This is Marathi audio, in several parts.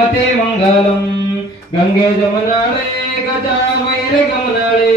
மதே மங்களம் கங்கே ஜமுனாளே கஜா வைர கமனாளே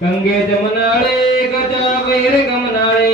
கங்கே ஜமுனாளே கஜா வைர கமனாளே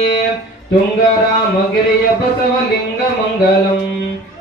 துங்கராமகிரிய பசவலிங்க மங்களம்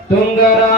துங்கரா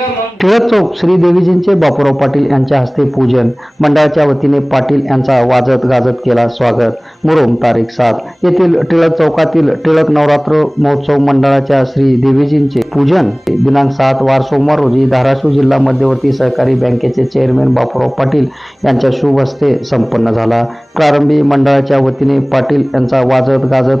टिळक चौक श्री देवीजींचे बापूराव पाटील यांच्या हस्ते पूजन. मंडळाच्या वतीने पाटील यांचा वाजत गाजत केला स्वागत. मुरुम तारीख सात. येथील टिळक चौकातील टिळक नवरात्र महोत्सव मंडळाच्या श्री देवीजींचे पूजन. दिनांक सात वार सोमवार रोजी धाराशिव जिल्हा मध्यवर्ती सहकारी बँकेचे चेअरमॅन बापूराव पाटील यांच्या शुभ हस्ते संपन्न झाला. प्रारंभी मंडळाच्या वतीने पाटील यांचा वाजत गाजत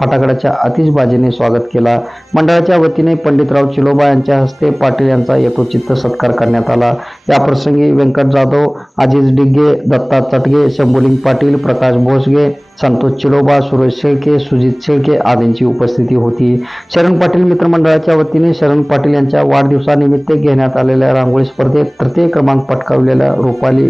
फटाकड्याच्या आतिषबाजीने स्वागत केला. मंडळाच्या वतीने पंडितराव चिलोबा यांच्या हस्ते पाटील यांचा यथोचित सत्कार करण्यात आला. या प्रसंगी व्यंकट जाधव अजिज डिग्गे दत्ता चटगे शंभुलिंग पाटील प्रकाश भोसगे संतोष चिलोबा सुरेश शेळके सुजित शेळके आदींची उपस्थिती होती. शरण पाटील मित्रमंडळाच्या वतीने शरण पाटील यांच्या वाढदिवसानिमित्त घेण्यात आलेल्या रांगोळी स्पर्धेत तृतीय क्रमांक पटकावलेल्या रुपाली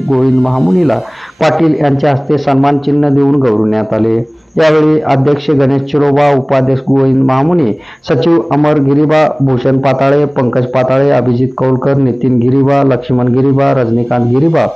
गोविंद महामुनीला पाटील यांच्या हस्ते सन्मान चिन्ह देऊन गौरवण्यात आले. यावेळी अध्यक्ष गणेश चिरोबा उपाध्यक्ष गोविंद महामुनी सचिव अमर गिरिबा भूषण पाताळे पंकज पाताळे अभिजित कौलकर नितीन गिरिबा लक्ष्मण गिरिबा रजनीकांत गिरिबा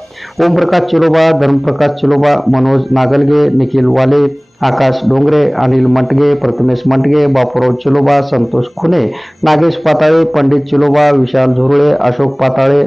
ओमप्रकाश चिरोबा धर्मप्रकाश चिलोबा मनोज नागलगे निखिल वाले आकाश डोंगरे अनिल मंटगे प्रथमेश मंटगे बापूराव चिलोबा संतोष खुने नागेश पाताळे पंडित चिलोबा विशाल झुरळे अशोक पाताळे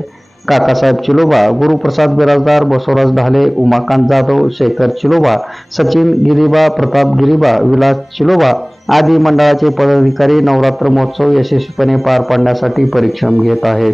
काकासाहेब चिलोबा गुरुप्रसाद बिराजदार बसवराज ढाले उमाकांत जाधव शेखर चिलोबा सचिन गिरीबा प्रताप गिरीबा विलास चिलोबा आदी मंडळाचे पदाधिकारी नवरात्र महोत्सव यशस्वीपणे पार पाडण्यासाठी परिश्रम घेत आहेत.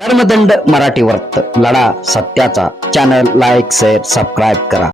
कर्मदंड मराठी वर्त लढा सत्याचा. चॅनल लाईक शेअर सबस्क्राईब करा.